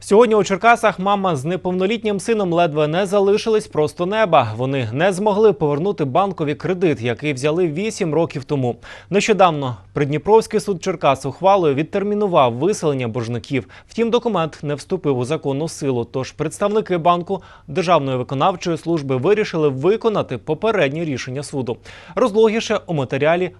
Сьогодні у Черкасах мама з неповнолітнім сином ледве не залишились просто неба. Вони не змогли повернути банкові кредит, який взяли 8 років тому. Нещодавно Придніпровський суд Черкас ухвалою відтермінував виселення боржників. Втім, документ не вступив у законну силу. Тож представники банку Державної виконавчої служби вирішили виконати попереднє рішення суду. Розлогіше у матеріалі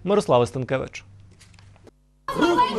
Мирослава Станкевич.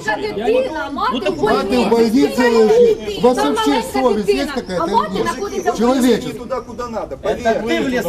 Маленька дитина, мати в Мати в больниці лежить. У вас вообще совість є какая-то? А мати знаходиться в туда, куда надо. Поверь.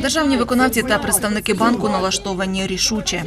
Державні виконавці та представники банку налаштовані рішуче.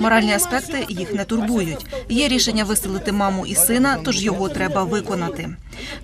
Моральні аспекти їх не турбують. Є рішення виселити маму і сина, тож його треба виконати.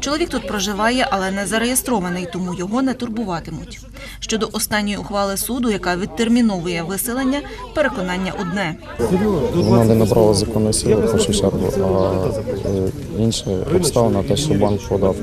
Чоловік тут проживає, але не зареєстрований, тому його не турбуватимуть. Щодо останньої ухвали суду, яка відтерміновує виселення, переконання одне. Вона не набрала законної сили в першу чергу, а е, інша обставина те, що банк подав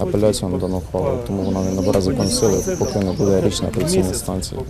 апеляцію на дану ухвалу, тому вона не набере законної сили, поки не буде рішення апеляційної інстанції.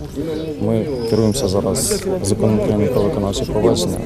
Ми керуємося зараз законом України про виконавче провадження.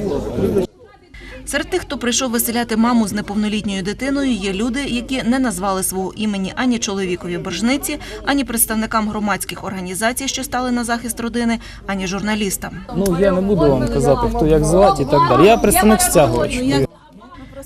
Серед тих, хто прийшов виселяти маму з неповнолітньою дитиною, є люди, які не назвали свого імені ані чоловікові боржниці, ані представникам громадських організацій, що стали на захист родини, ані журналістам. Ну я не буду вам казати, хто як звати і так далі. Я представник стягувач.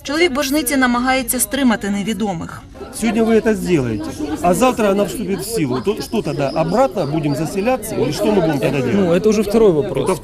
Чоловік боржниці намагається стримати невідомих. Сегодня вы это сделаете, а завтра она вступит в силу. То что тогда, обратно будем заселяться или что мы будем тогда делать? Ну, это уже второй вопрос.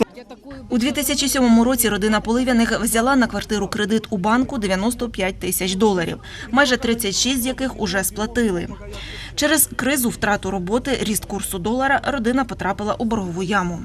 у 2007 році родина Поливяних взяла на квартиру кредит у банку 95 тисяч доларів, майже 36 з яких уже сплатили. Через кризу, втрату роботи, ріст курсу долара родина потрапила у боргову яму.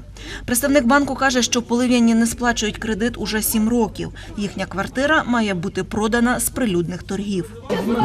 Представник банку каже, що полив'яні не сплачують кредит уже 7 років. Їхня квартира має бути продана з прилюдних торгів.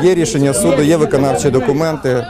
Є рішення суду, є виконавчі документи.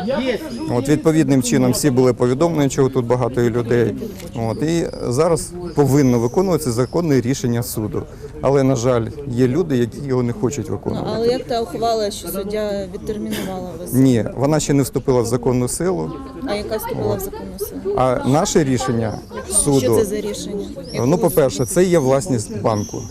От відповідним чином всі були повідомлені, чого тут багато людей. От і зараз повинно виконуватися законне рішення суду. Але на жаль, є люди, які його не хочуть виконувати. Але як та ухвала, що суддя відтермінувала вас? Ні, вона ще не вступила в законну силу. А яка вступила в законну силу? А наше рішення Що це за рішення? ну по-перше, це є власність банку.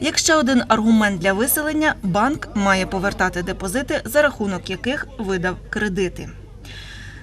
Як ще один аргумент для виселення, банк має повертати депозити, за рахунок яких видав кредити.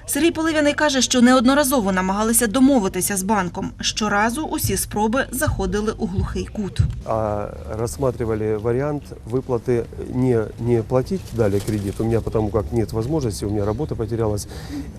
Сергій Поливяний каже, що неодноразово намагалися домовитися з банком. Щоразу усі спроби заходили у глухий кут. А рассматривали вариант выплаты не, не платить далее кредит, у меня потому как нет возможности, у меня работа потерялась,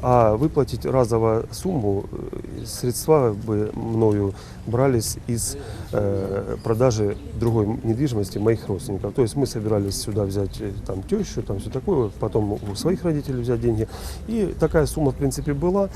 а выплатить разово сумму, э, средства бы мною брались из э, продажи другой недвижимости моих родственников. То есть мы собирались сюда взять э, там тещу, там все такое, потом у своих родителей взять деньги. И такая сумма в принципе была.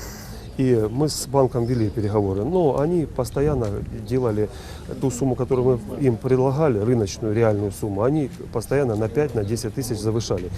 И мы с банком вели переговоры, но они постоянно делали ту сумму, которую мы им предлагали, рыночную реальную сумму, они постоянно на 5-10 на 10 тысяч завышали.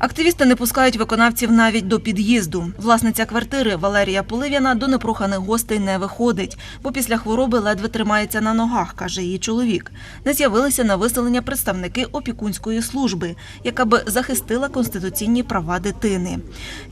Активісти не пускають виконавців навіть до під'їзду. Власниця квартири Валерія Поливяна до непроханих гостей не виходить, бо після хвороби ледве тримається на ногах, каже її чоловік. Не з'явилися на виселення представники опікунської служби, яка би захистила конституційні права дитини.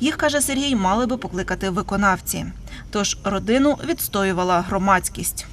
Їх, каже Сергій, мали би покликати виконавці. Тож родину відстоювала громадськість.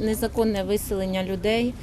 Незаконне виселення людей,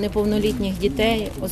неповнолітніх дітей. Е,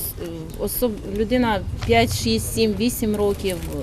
Особ... Людина 5, 6, 7, 8 років е,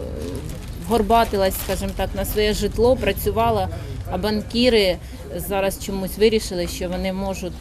горбатилась, скажімо так, на своє житло, працювала, а банкіри зараз чомусь вирішили, що вони можуть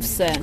все.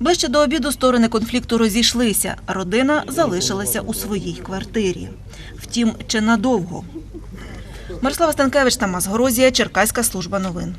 Ближче до обіду сторони конфлікту розійшлися. Родина залишилася у своїй квартирі. Втім, чи надовго? Мирослава Станкевич, Тамас Горозія, Черкаська служба новин.